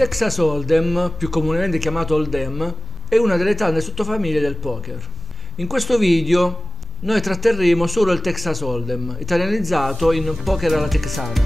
Texas Hold'em, più comunemente chiamato Hold'em, è una delle tante sottofamiglie del poker. In questo video noi tratterremo solo il Texas Hold'em, italianizzato in poker alla texana.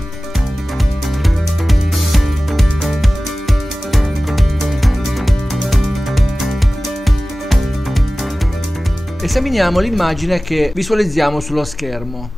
Esaminiamo l'immagine che visualizziamo sullo schermo.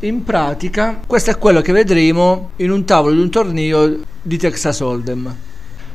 In pratica questo è quello che vedremo in un tavolo di un torneo di Texas Hold'em.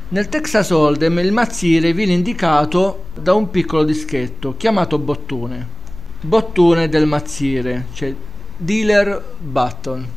Nel Texas Hold'em il mazziere viene indicato da un piccolo dischetto chiamato bottone. Bottone del mazziere, cioè dealer button.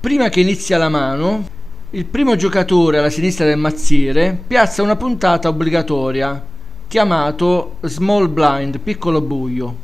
Prima che inizia la mano, il primo giocatore alla sinistra del mazziere piazza una puntata obbligatoria chiamato small blind, piccolo buio.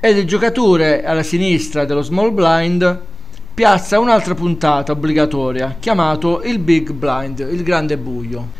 Ed il giocatore alla sinistra dello small blind piazza un'altra puntata obbligatoria chiamato il Big Blind, il grande buio,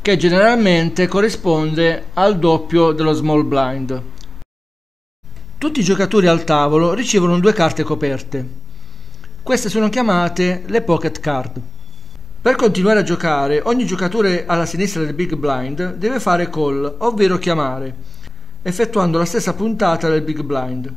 che generalmente corrisponde al doppio dello Small Blind. Tutti i giocatori al tavolo ricevono due carte coperte. Queste sono chiamate le pocket card. Per continuare a giocare, ogni giocatore alla sinistra del Big Blind deve fare call, ovvero chiamare, effettuando la stessa puntata del Big Blind.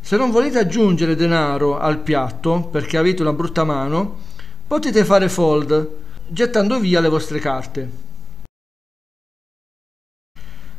Se non volete aggiungere denaro al piatto perché avete una brutta mano, potete fare fold gettando via le vostre carte.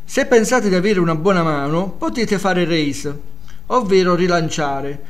Se pensate di avere una buona mano, potete fare raise, ovvero rilanciare,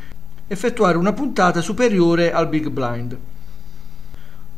effettuare una puntata superiore al big blind.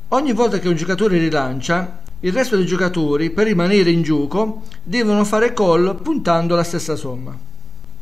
Ogni volta che un giocatore rilancia, il resto dei giocatori, per rimanere in gioco, devono fare call puntando la stessa somma.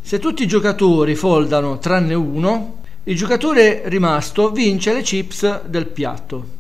Se tutti i giocatori foldano tranne uno, il giocatore rimasto vince le chips del piatto.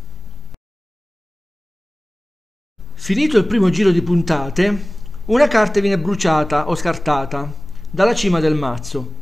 Finito il primo giro di puntate, una carta viene bruciata o scartata dalla cima del mazzo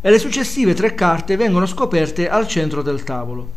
e le successive tre carte vengono scoperte al centro del tavolo.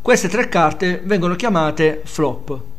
Queste tre carte vengono chiamate flop.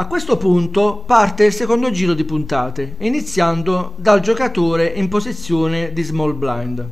A questo punto parte il secondo giro di puntate, iniziando dal giocatore in posizione di small blind.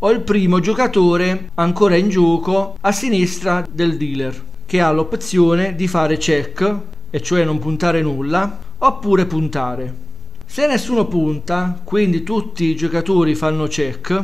Ho il primo giocatore ancora in gioco a sinistra del dealer, che ha l'opzione di fare check, e cioè non puntare nulla, oppure puntare. Se nessuno punta, quindi tutti i giocatori fanno check,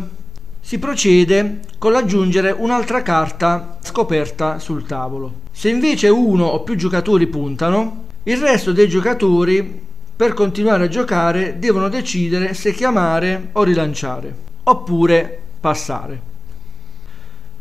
si procede con l'aggiungere un'altra carta scoperta sul tavolo. Se invece uno o più giocatori puntano, il resto dei giocatori per continuare a giocare devono decidere se chiamare o rilanciare, oppure passare.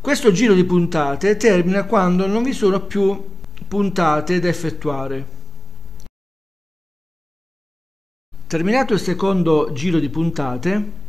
Questo giro di puntate termina quando non vi sono più puntate da effettuare. Terminato il secondo giro di puntate,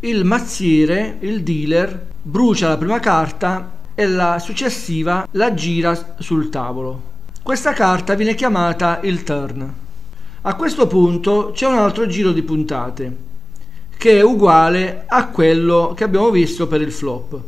il mazziere, il dealer, brucia la prima carta e la successiva la gira sul tavolo. Questa carta viene chiamata il turn. A questo punto c'è un altro giro di puntate che è uguale a quello che abbiamo visto per il flop.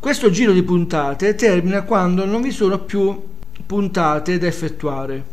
Questo giro di puntate termina quando non vi sono più puntate da effettuare.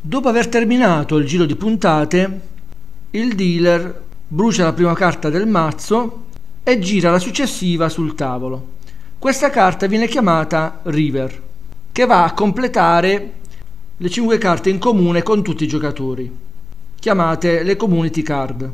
Dopo aver terminato il giro di puntate, il dealer brucia la prima carta del mazzo e gira la successiva sul tavolo. Questa carta viene chiamata River, che va a completare le 5 carte in comune con tutti i giocatori, chiamate le community card.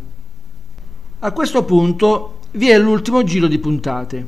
A questo punto vi è l'ultimo giro di puntate.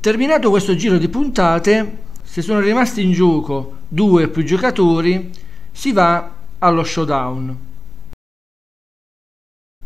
Terminato questo giro di puntate, se sono rimasti in gioco due o più giocatori, si va allo showdown.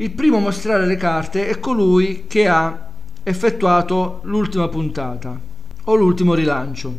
Il primo a mostrare le carte è colui che ha effettuato l'ultima puntata o l'ultimo rilancio.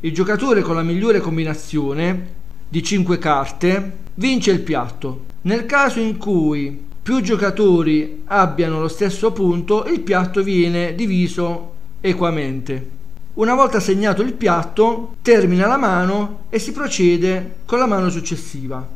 Il giocatore con la migliore combinazione di 5 carte vince il piatto. Nel caso in cui più giocatori abbiano lo stesso punto, il piatto viene diviso equamente. Una volta segnato il piatto, termina la mano e si procede con la mano successiva,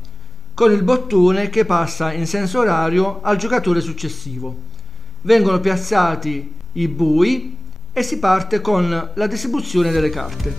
con il bottone che passa in senso orario al giocatore successivo. Vengono piazzati i bui e si parte con la distribuzione delle carte.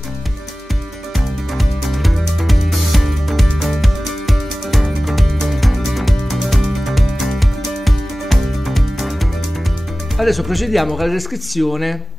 Adesso procediamo con la descrizione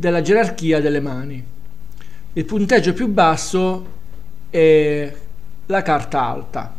della gerarchia delle mani. Il punteggio più basso è la carta alta.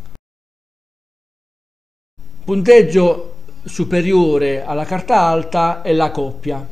Punteggio superiore alla carta alta è la coppia.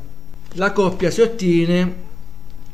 La coppia si ottiene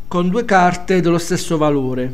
con due carte dello stesso valore.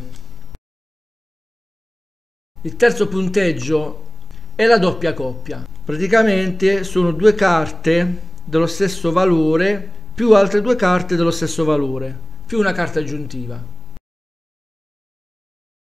Il terzo punteggio è la doppia coppia. Praticamente sono due carte dello stesso valore più altre due carte dello stesso valore, più una carta aggiuntiva.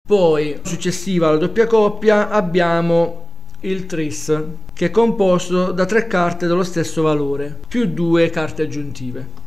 Poi, successiva alla doppia coppia, abbiamo il tris, che è composto da tre carte dello stesso valore, più due carte aggiuntive.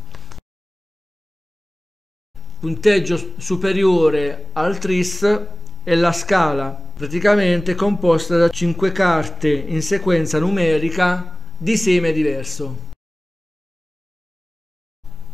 Punteggio superiore al tris è la scala, praticamente composta da 5 carte in sequenza numerica di seme diverso.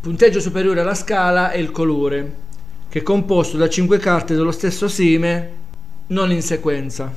Punteggio superiore alla scala è il colore, che è composto da 5 carte dello stesso seme non in sequenza.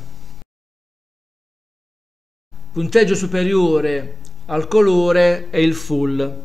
Punteggio superiore al colore è il full,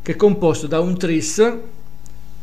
che è composto da un tris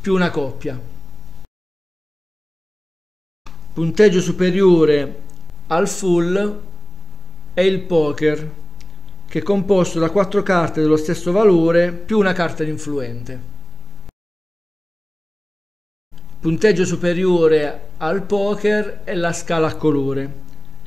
più una coppia. Punteggio superiore al full è il poker, che è composto da quattro carte dello stesso valore più una carta di influente. Punteggio superiore al poker è la scala a colore,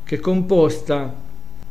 che è composta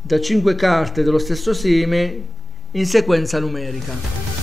da 5 carte dello stesso seme in sequenza numerica.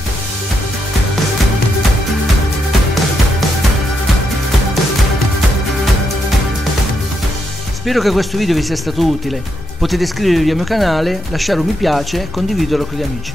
Spero che questo video vi sia stato utile. Potete iscrivervi al mio canale, lasciare un mi piace e condividerlo con gli amici.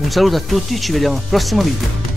Un saluto a tutti, ci vediamo al prossimo video.